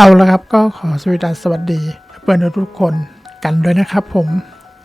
เอาละครับก็ขอสวัสดีสวัสดีเพื่อนทุกคนกันด้วยนะครับผม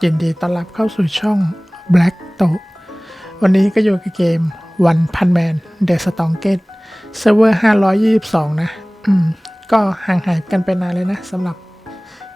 ยินดีต้อนรับเข้าสู่ช่อง Black t o วันนี้ก็อยู่กับเกม One Punch Man The Strongest Server 522 นะ อืม ก็ห่างหายกันไปนานเลยนะสำหรับ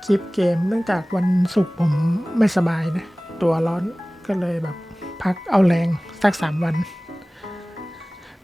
คลิปเกม เนื่องจากวันศุกร์ผมไม่สบายนะ ตัวร้อนก็เลยแบบพักเอาแรงสักสามวัน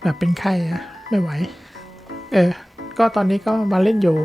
แบบเป็นไข้อะไม่ไหว เออ ก็ตอนนี้ก็มาเล่นอยู่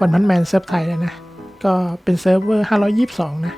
วันพันแมนเซิร์ฟไทยแล้วนะ ก็เป็นเซิร์ฟเวอร์ 522 นะ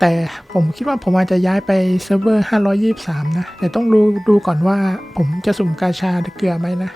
แต่ผมคิดว่าผมอาจจะย้ายไปเซิร์ฟเวอร์ 523 นะ แต่ต้องดูดูก่อนว่าผมจะสุ่มกาชาเกลือไหมนะ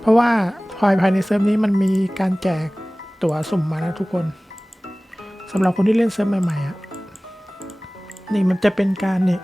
เพราะว่าภายภายในเซิร์ฟนี้มันมีการแจกตั๋วสุ่มมานะทุกคนสำหรับคนที่เล่นเซิร์ฟใหม่ๆอะ่ะนี่มันจะเป็นการนี่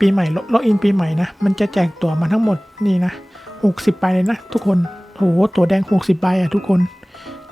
ปีใหม่ล็อกอินปีใหม่นะ มันจะแจกตั๋วมาทั้งหมดนี่นะ60ใบเลยนะทุกคน โหตัวแดง 60ใบอะทุกคน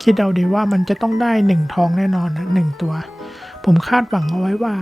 คิดเอาเดีว่ามันจะต้องได้ 1 ทองแน่นอนนะหนึ่งตัว ผมคาดหวังเอาไว้ว่า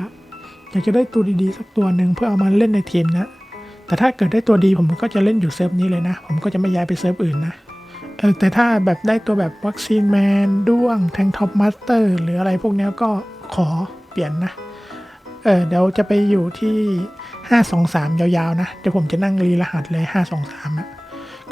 อยากจะได้ตัวดีๆ สักตัวหนึ่งเพื่อเอามาเล่นในทีมนะ แต่ถ้าเกิดได้ตัวดีผมก็จะเล่นอยู่เซิร์ฟนี้เลยนะ ผมก็จะไม่ย้ายไปเซิร์ฟอื่นนะเออแต่ถ้าแบบได้ตัวแบบวัคซีนแมนด้วงแทงท็อปมาสเตอร์หรืออะไรพวกนี้ก็ขอเปลี่ยนนะเออเดี๋ยวจะไปอยู่ที่ 523 ยาวๆ นะ เดี๋ยวผมจะนั่งรีรหัสเลย 523อะ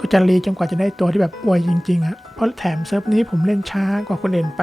ก็จะรีจนกว่าจะได้ตัวที่แบบอวยจริงๆอะเพราะแถมเซิร์ฟนี้ผมเล่นช้ากว่าคนอื่นไป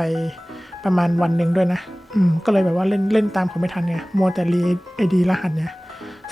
ประมาณวันหนึ่งด้วยนะ อืม ก็เลยแบบว่าเล่นเล่นตามเขาไม่ทันไงมัวแต่รีไอดีรหัสเนี่ย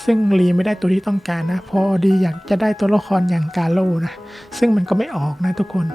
ซึ่งรีไม่ได้ตัวที่ต้องการนะ พอดีอยากจะได้ตัวละครอย่างกาโลนะ ซึ่งมันก็ไม่ออกนะทุกคน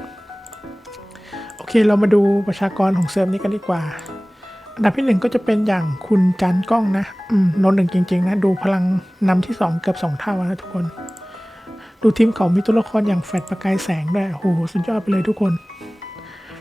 โอเคเรามาดูประชากรของเซิร์ฟนี้กันดีกว่า อันดับที่หนึ่งก็จะเป็นอย่างคุณจันกล้องนะ อืมโนนหนึ่งจริง ๆ นะ ดูพลังนำที่สองเกือบสองเท่านะทุกคน ดูทีมเขามีตัวละครอย่างแฟดประกายแสงด้วยโหสุดยอดไปเลยทุกคน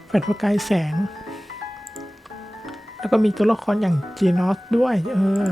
แฟดประกายแสง แล้วก็มีตัวละครอย่างจีนอสด้วย เออ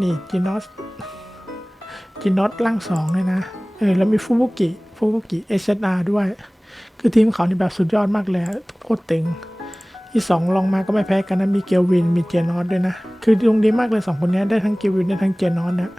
นี่จีนอสจีนอสร่างสองเลยนะ เออ แล้วมีฟูบุกิฟูบุกิเอชอาด้วย คือทีมเขานี่แบบสุดยอดมากเลยโคตรตึงที่สองลองมาก็ไม่แพ้กันนะมีเกลวินมีเจนอสด้วยนะ คือดวงดีมากเลยสองคนนี้ได้ทั้งเกลวินได้ทั้งเจนอสเนี่ย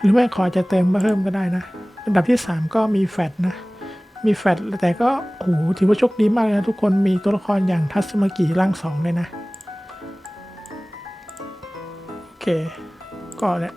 หรือไม่ขอจะเติมเพิ่มก็ได้นะ อันดับที่ 3 ก็มีแฟดนะ มีแฟดแต่ก็โอ้โหถือว่าโชคดีมากเลยนะทุกคนมีตัวละครอย่างทัศมากิร่างสองเลยนะ โอเค ก็เนี่ย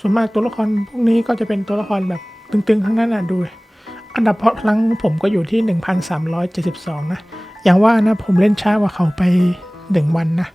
ส่วนมากตัวละครพวกนี้ก็จะเป็นตัวละครแบบตึงๆ ทั้งนั้นอะดู อันดับพลังผมก็อยู่ที่ 1,372 นะ อย่างว่านะผมเล่นช้ากว่าเขาไปหนึ่งวันนะ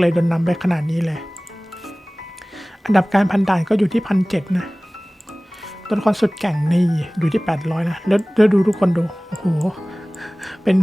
เลยโดนนำไปขนาดนี้เลย อันดับการพันด่านก็อยู่ที่พันเจ็ดนะ ตัวละครสุดแก่งนี่อยู่ที่800นะ แล้วแล้วดูทุกคนดู โอ้โห เป็น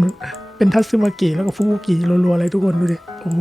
เป็นทัตสึมากิแล้วก็ฟุกุกิรัวๆเลยทุกคนดูดิ โอ้โห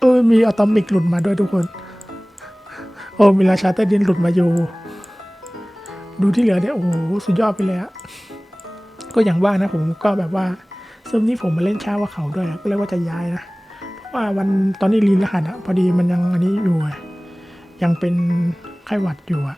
เออมีอะตอมิกหลุดมาด้วยทุกคน โอ้มีราชาใต้ดินหลุดมาอยู่ ดูที่เหลือเนี่ยโอ้โห สุดยอดไปเลยอะก็อย่างว่านะผมก็แบบว่าซิร์ฟนี้ผมมาเล่นช้ากว่าเขาด้วยอะก็เลยว่าจะย้ายนะ เพราะว่าวันตอนนี้รีนรหัสอะพอดีมันยังอันนี้อยู่อะ ยังเป็นไข้หวัดอยู่อะ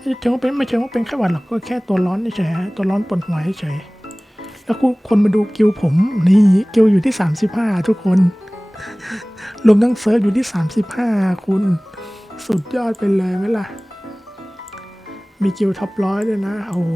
ไม่เชิงว่าเป็นไม่เชิงว่าเป็นไข้หวัดหรอกก็แค่ตัวร้อนเฉยตัวร้อนปวดหัวเฉยแล้วคุณคนมาดูกิวผมนี่กิวอยู่ที่ 35 ทุกคนรวมทั้งเซิร์ฟอยู่ที่ 35 คุณ สุดยอดไปเลยไหมล่ะ มีกิวท็อปร้อยด้วยนะ โอ้โห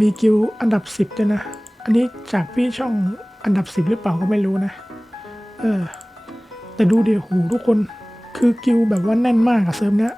มีกิวอันดับ 10ด้วยนะ อันนี้จากพี่ช่องอันดับ 10 หรือเปล่าก็ไม่รู้นะ เออ แต่ดูดิโหทุกคน คือกิวแบบว่าแน่นมากอะเซิร์ฟเนี้ย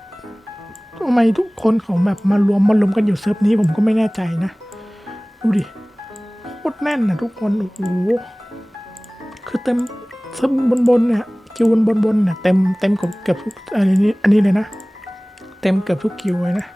ทำไมทุกคนของแบบมารวมมารวมกันอยู่เซิร์ฟนี้ผมก็ไม่แน่ใจนะ ดูดิโคตรแน่นนะทุกคนโอ้โหคือเต็มเซิร์ฟบนบนเนี่ยกิวบนบนบนเนี่ยเต็มเต็มกับเกือบทุกอันนี้อันนี้เลยนะ เต็มเกือบทุกกิวเลยนะ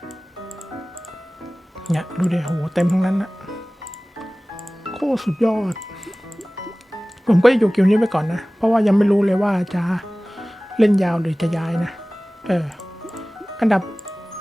เนี่ยดูดิโหเต็มทั้งนั้นนะโคตรสุดยอด ผมก็จะอยู่กิวนี้ไปก่อนนะ เพราะว่ายังไม่รู้เลยว่าจะ เล่นยาวหรือจะย้ายนะ เออ อันดับ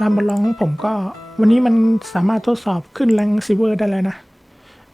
รามบอลลองของผมก็ วันนี้มันสามารถทดสอบขึ้นแรงซิเวอร์ได้แล้วนะ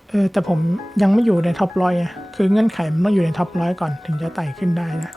เออ แต่ผมยังไม่อยู่ในท็อปร้อยอะคือเงื่อนไขมันต้องอยู่ในท็อปร้อยก่อนถึงจะไต่ขึ้นได้นะ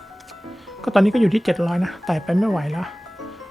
ก็ตอนนี้ก็อยู่ที่ 700 นะ ไต่ไปไม่ไหวแล้ว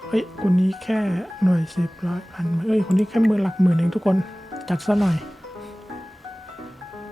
เฮ้ยคนนี้แค่หน่วยสิบร้อยพันเอ้ย คนนี้แค่หมือหลักหมื่นเองทุกคน จัดซะหน่อย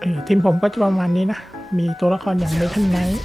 เออ ทีมผมก็จะประมาณนี้นะ มีตัวละครอย่างเมทันไนท์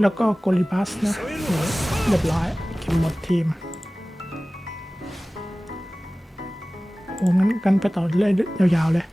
แล้วก็โกลิบัสนะ เรียบร้อยเก็บหมดทีม โอ้งั้นกันไปต่อเรื่อยยาวๆเลย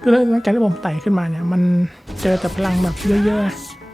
คือหลังจากที่ผมไต่ขึ้นมาเนี่ย มันเจอแต่พลังแบบเยอะ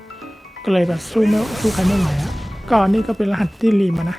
ๆ ก็เลยแบบสู้ไม่สู้ใครไม่ไหวอะก็นี่ก็เป็นรหัสที่รีมานะ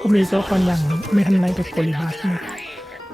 ก็มีตัวละครอย่างเมทันไนกับโกลิบัสนะ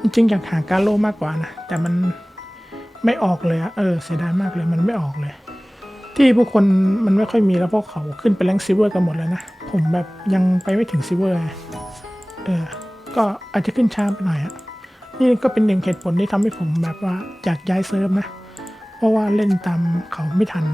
จริงอยากหาการโลมากกว่านะ แต่มันไม่ออกเลยอะเออเสียดายมากเลยมันไม่ออกเลย ที่ผู้คนมันไม่ค่อยมีแล้วเพราะเขาขึ้นไปแรงซิเวอร์กันหมดแล้วนะ ผมแบบยังไปไม่ถึงซิเวอร์เออก็อาจจะขึ้นช้าไปหน่อยอะนี่ก็เป็นหนึ่งเหตุผลที่ทำให้ผมแบบว่าอยากย้ายเซิร์ฟนะ เพราะว่าเล่นตามเขาไม่ทัน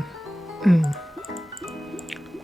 อืม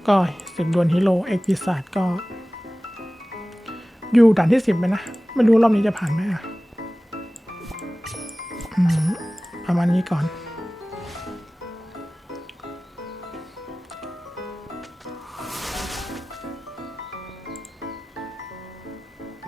ก็ศึกดวลฮีโร่เอ็กพิศาจก็ อยู่ด่านที่สิบไปนะ ไม่รู้รอบนี้จะผ่านไหมอะ อืม ประมาณนี้ก่อน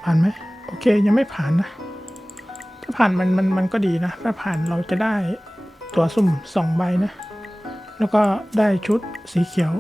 ผ่านไหมโอเคยังไม่ผ่านนะ ถ้าผ่านมันมันมันก็ดีนะ ถ้าผ่านเราจะได้ตัวสุ่มสองใบนะ แล้วก็ได้ชุดสีเขียว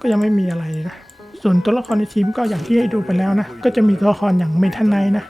ก็ยังไม่มีอะไรนะ ส่วนตัวละครในทีมก็อย่างที่ให้ดูไปแล้วนะ ก็จะมีตัวละครอย่างเมทันไนนะ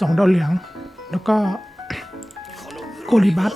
สองดาวเหลือง แล้วก็โกลิบัส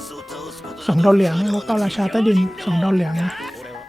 สองดาวเหลืองแล้วก็ราชาใต้ดินสองดาวเหลืองนะ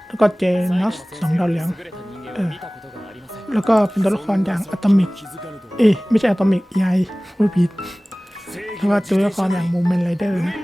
แล้วก็เจนอสสองดาวเหลืองเออ แล้วก็เป็นตัวละครอย่างอะตอมิก เอ้ยไม่ใช่อะตอมิกไอพูดผิดแล้วก็ตัวละครอย่างมูเมนไรเดอร์นะ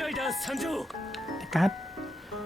แต่การ์ด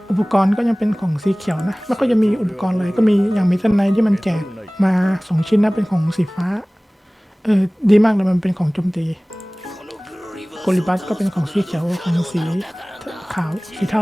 อุปกรณ์ก็ยังเป็นของสีเขียวนะ แล้วก็จะมีอุปกรณ์เลยก็มีอย่างมิทันไนที่มันแจกมาสองชิ้นนะเป็นของสีฟ้า เออดีมากเลยมันเป็นของโจมตีโกลิบัสก็เป็นของสีเขียวของสีขาวสีเทา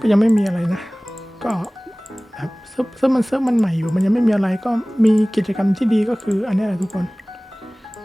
ก็ยังไม่มีอะไรนะ ก็ แบบเซิร์ฟเซิร์ฟมันเซิร์ฟมันใหม่อยู่ มันยังไม่มีอะไรก็มีกิจกรรมที่ดีก็คืออันนี้แหละทุกคน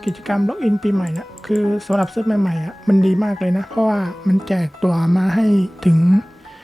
กิจกรรมล็อกอินปีใหม่นี่ยคือสำหรับเซิร์ฟใหม่ๆอะมันดีมากเลยนะ เพราะว่ามันแจกตัวมาให้ถึง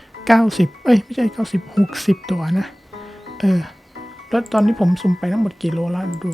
90 เอ้ย ไม่ใช่ 90 60 ตัวนะ เออแล้วตอนนี้ผมสุ่มไปทั้งหมดกี่โลล้วดู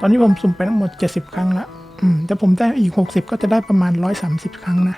ตอนนี้ผมสุ่มไปทั้งหมด 70 ครั้งละอืมแต่ผมได้อีก 60 ก็จะได้ประมาณ 130 ครั้งนะ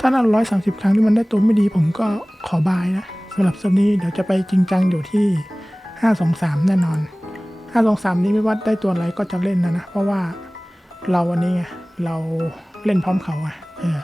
ถ้าเรา130 ครั้งที่มันได้ตัวไม่ดีผมก็ขอบายนะ สำหรับเซิร์นี้เดี๋ยวจะไปจริงจังอยู่ที่ 523 แน่นอน 523 นี้ไม่ว่าได้ตัวอะไรก็จะเล่นนะนะ เพราะว่าเราอันนี้ไงเราเล่นพร้อมเขาไงเออ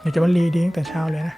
เดี๋ยวจะมารีดีตั้งแต่เช้าเลยนะ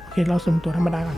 โอเค เราสุ่มตัวธรรมดาก่อน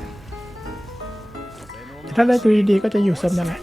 ถ้าได้ตัวดีๆก็จะอยู่เซิร์ฟนั่นแหละ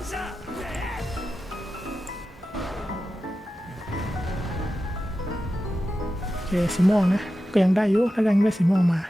โอเคสีม่วงนะ ก็ยังได้อยู่ถ้ายังได้สีม่วงมา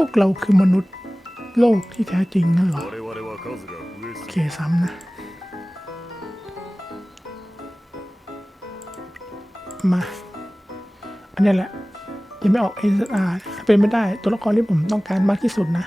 วกเราคือมนุษย์โลกที่แท้จริงนั่นหรอ โอเคซ้ำนะ มา อันนี้แหละ ยังไม่ออกเอซาร์เป็นไม่ได้ตัวละครที่ผมต้องการมากที่สุดนะ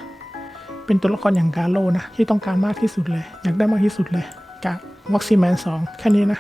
เป็นตัวละครอย่างกาโลนะ ที่ต้องการมากที่สุดเลย อยากได้มากที่สุดเลยกาบวัคซีแมนสองแค่นี้นะ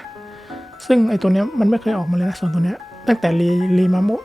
ซึ่งไอตัวเนี้ยมันไม่เคยออกมาเลยนะส่วนตัวเนี้ยตั้งแต่รีรีมาเมื่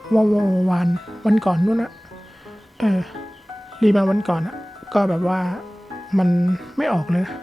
วันวันก่อนนู่นนะเออ รีมาวันก่อนอะก็แบบว่ามันไม่ออกเลยนะ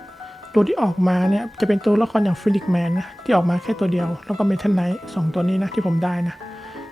ตัวที่ออกมาเนี่ยจะเป็นตัวละครอย่างฟิลิกแมนนะ ที่ออกมาแค่ตัวเดียว แล้วก็เมทันไนท์สองตัวนี้นะ ที่ผมได้นะ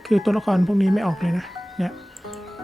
คือตัวละครพวกนี้ไม่ออกเลยนะ เนี่ย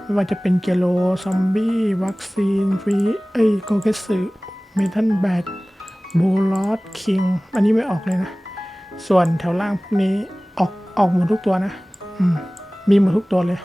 ไม่ว่าจะเป็นเกโล ซอมบี้ วัคซีน ฟรี เอ้ยโกเกสึเมทันแบทบูลอสคิง อันนี้ไม่ออกเลยนะ ส่วนแถวล่างพวกนี้ออกออกหมดทุกตัวนะ อืม มีหมดทุกตัวเลย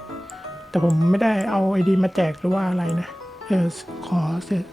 แต่ผมไม่ได้เอาไอดีมาแจกหรือว่าอะไรนะ เออขอเสร็จ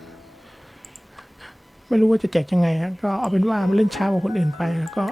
ไม่รู้ว่าจะแจกยังไงฮะก็เอาเป็นว่ามันเล่นช้ากว่าคนอื่นไปแล้วก็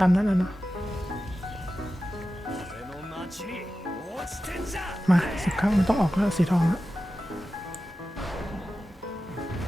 ตามนั้นนะเนาะมาสิบครั้งมันต้องออกแล้วสีทองแล้ว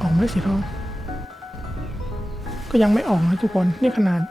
ออกไหมสีทอง ก็ยังไม่ออกนะทุกคนนี่ขนาด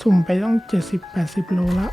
สุ่มไปต้อง 70-80 โลแล้ว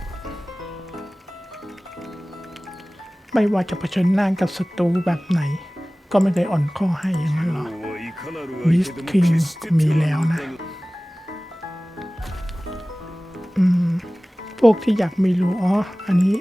ไม่ว่าจะเผชิญหน้ากับศัตรูแบบไหน ก็ไม่เคยอ่อนข้อให้อย่างนั้นหรอวิสคิงมีแล้วนะ อืม พวกที่อยากมีรู้อ๋อ อันนี้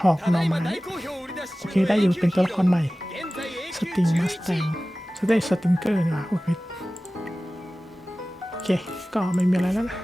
หอกนอมาโอเค ได้อยู่เป็นตัวละครใหม่ สติงมัสแตงจะได้สติงเกอร์นะโอเคโอเค ก็ไม่มีอะไรแล้วนะ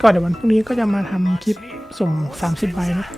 ก็เดี๋ยววันพรุ่งนี้ก็จะมาทำคลิปสุ่ม30ใบนะ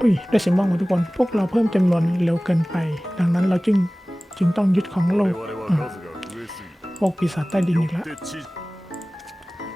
อุ้ยได้สิมองมาทุกคน พวกเราเพิ่มจำนวนเร็วเกินไป ดังนั้นเราจึงจึงต้องยึดของโลกพวกปีศาจใต้ดินอีกแล้ว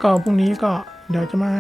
ก็พรุ่งนี้ก็เดี๋ยวจะมา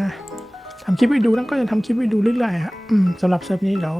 ทำคลิปให้ดูแล้วก็จะทำคลิปให้ดูเรื่อยๆฮะสำหรับเซิร์ฟนี้เดี๋ยว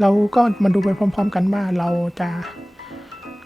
เราก็มาดูไปพร้อม ๆ กันว่าเราจะ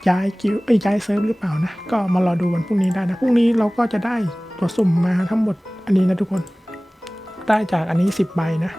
ย้ายคิวไอ้ยย้ายเซิร์ฟหรือเปล่านะ ก็มารอดูวันพรุ่งนี้ได้นะ พรุ่งนี้เราก็จะได้ตัวสุ่มมาทั้งหมดอันนี้นะทุกคน ได้จากอันนี้ 10 ใบนะ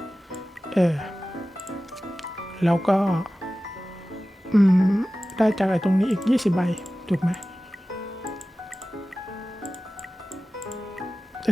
เออ แล้วก็ได้จากไอ้ตรงนี้อีกยี่สิบใบ ถูกไหม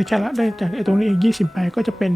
แค่ละได้จากไอ้ตรงนี้อีกยี่สิบใบก็จะเป็น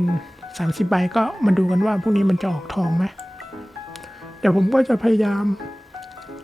สามสิบใบก็มาดูกันว่าพวกนี้มันจะออกทองไหมเดี๋ยวผมก็จะพยายาม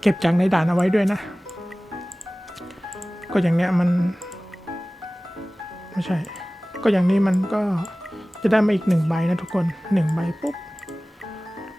เก็บจากในด่านเอาไว้ด้วยนะ ก็อย่างเนี้ยมัน ไม่ใช่ ก็อย่างนี้มันก็จะได้มาอีกหนึ่งใบนะทุกคนหนึ่งใบปุ๊บ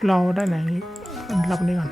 เราได้ไหนรับนี้ก่อน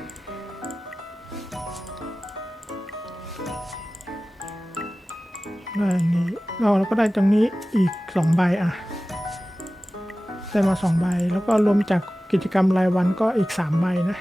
ได้นี้เราเราก็ได้ตรงนี้อีกสองใบอะได้มาสองใบแล้วก็รวมจากกิจกรรมรายวันก็อีกสามใบนะ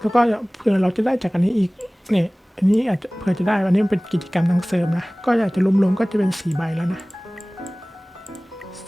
แล้วก็เผื่อเราจะได้จากอันนี้อีกเนี่ยอันนี้อาจจะเผื่อจะได้อันนี้มันเป็นกิจกรรมทางเสริมนะ ก็อยากจะรวมๆก็จะเป็นสี่ใบแล้วนะ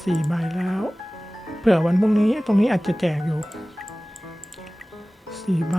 สี่ใบแล้ว ผื่อวันพรุ่งนี้ตรงนี้อาจจะแจกอยู่สี่ใบ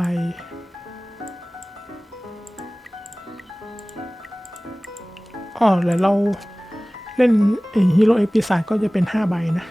อ๋อแล้วเราเล่นฮีโร่เอพิซาก็จะเป็นห้าใบนะ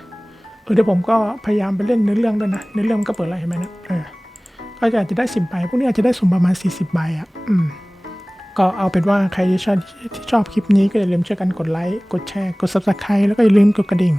เออเดี๋ยวผมก็พยายามไปเล่นเนื้อเรื่องด้วยนะเนื้อเรื่องมันก็เปิดอะไรเห็นไหมนะเออก็อาจจะได้สิบใบพวกนี้อาจจะได้สมประมาณสี่สิบใบอะอืมก็เอาเป็นว่าใครที่ชอบที่ชอบคลิปนี้ก็อย่าลืมช่วยกันกดไลค์ กดแชร์ กด subscribe แล้วก็อย่าลืมกดกระดิ่ง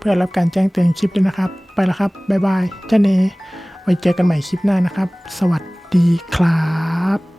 เพื่อรับการแจ้งเตือนคลิปด้วยนะครับ ไปแล้วครับ บ๊ายบายเจ้าเนไว้เจอกันใหม่คลิปหน้านะครับ สวัสดีครับ